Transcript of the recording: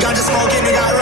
Ganja smoking, it got